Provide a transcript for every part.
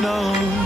no.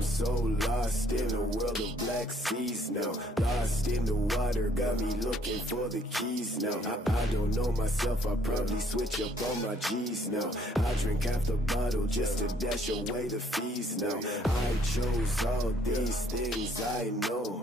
So lost in a world of black seas now. Lost in the water, got me looking for the keys now. I, I don't know myself, I probably switch up on my G's now. I drink half the bottle just to dash away the fees now. I chose all these things, I know.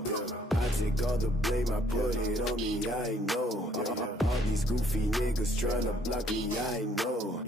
Take all the blame, I put it on me, I know. All these goofy niggas tryna block me, I know.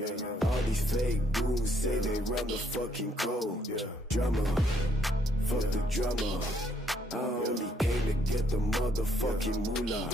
All these fake goons say they run the fucking code. Drama, fuck the drama. I only came to get the motherfucking moolah.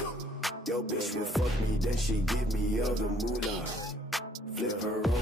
Yo, bitch will fuck me, then she give me all the moolah.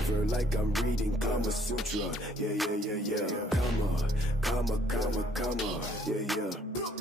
Over like I'm reading Kama Sutra. Yeah, yeah, yeah, yeah. Kama, Kama, Kama, Kama. Yeah, yeah.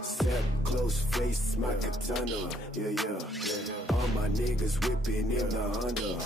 Step close, face my katana. Yeah, yeah. All my niggas whipping in the Honda.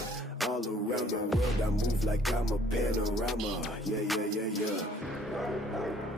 All around the world, I move like I'm a panorama. Yeah, yeah, yeah, yeah.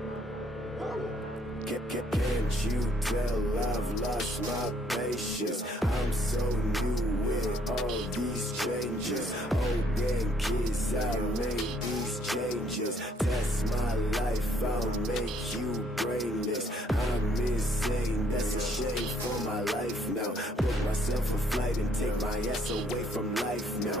Can't you tell I've lost my patience? I'm so new with all these changes. Old gang kids, I made these changes. Test my life, I'll make you brainless. I'm insane, that's a shame for my life now. Book myself a flight and take my ass away from life now.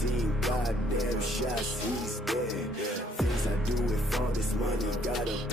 14 goddamn shots, he's dead. Things I do with all this money got up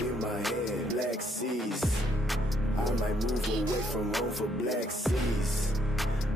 from home for black seas.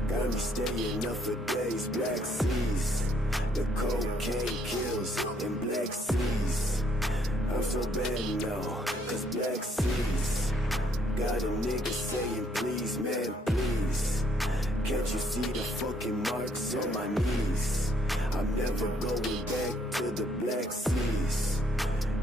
Got me staying up for days, black seas. The cocaine kills in black seas. I'm so bad now, cause black seas. Got a nigga saying, please, man, please. Can't you see the fucking marks on my knees? I'm never going back to the black seas.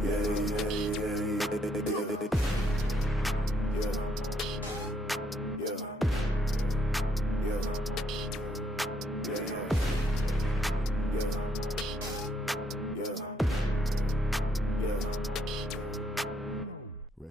Yeah, yeah, yeah, yeah. Yeah.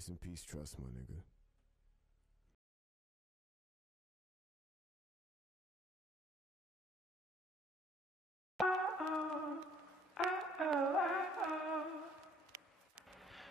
Rest in peace, trust my nigga.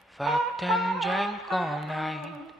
Fucked and drank all night,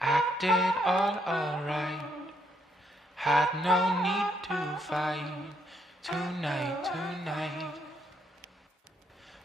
acted all alright. Had no need to fight tonight, tonight.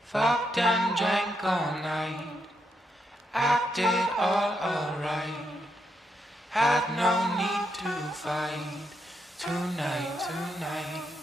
Fucked and drank all night, acted all alright. Had no need to fight tonight, tonight.